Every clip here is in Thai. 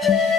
เ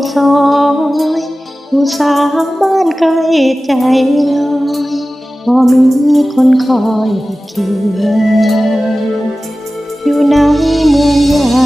อนเข้าซอยผู้สาวบ้านใกล้ใจลอยพอมีคนคอยเคียงอยู่ในเมืองใหญ่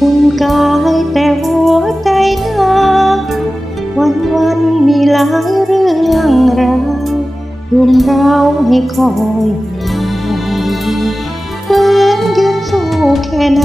อุ่นกายแต่หัวใจหนาววันวันมีหลายเรื่องราวรุมเราให้คอยเพื่อนยืนสู้แค่ไหน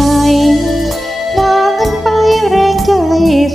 นานไป แรงใจ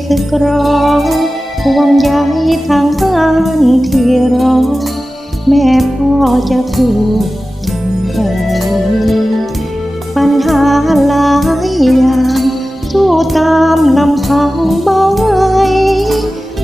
สึกร้องห่วงใยทางบ้านที่รอ แม่พ่อจะพูดอย่างไรปัญหาหลายอย่างสู้ตามลำพังเบาไว้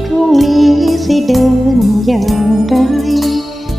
พรุ่งนี้สิเดินอย่างไร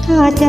ถ้าใจ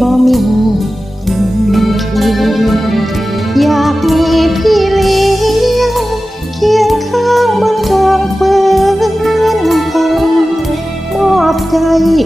บ่มีคนเคียง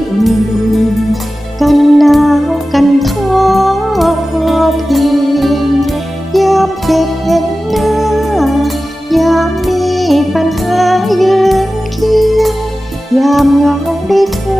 อุ่นกันหนาวกันท้อพอเพียงยามเจ็บเห็นหน้ายามมีปัญหายืนเคียงยามเหงาได้โทร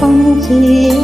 ฟังเสียง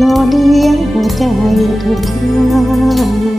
รอเลี้ยงหัวใจทุกครา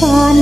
ฝัน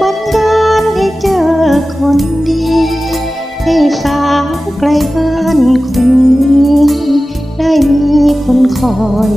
บันดาลให้เจอคนดี ให้สาวไกลบ้านคนนี้ ได้มีคนคอย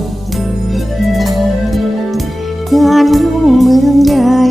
งานยุ่งเมืองใหญ่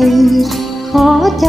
ขอใจ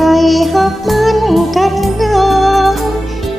หักมันกันนา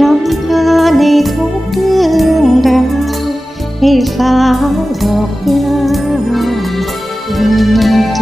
นำพาในทุกเรื่องราวให้สาวดอกยาใจ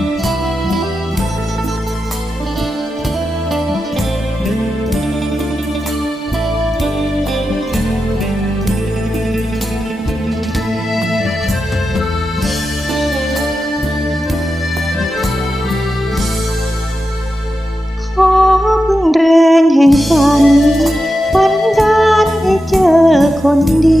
คนดี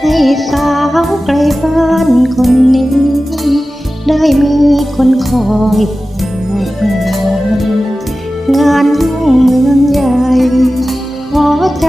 ให้สาวไกลบ้านคนนี้ ได้มีคนคอยงานยุ่งเมืองใหญ่ ขอใจ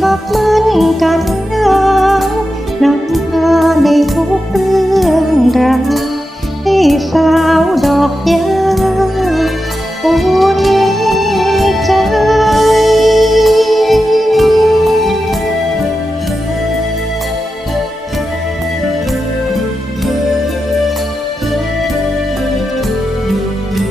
หักมันกัน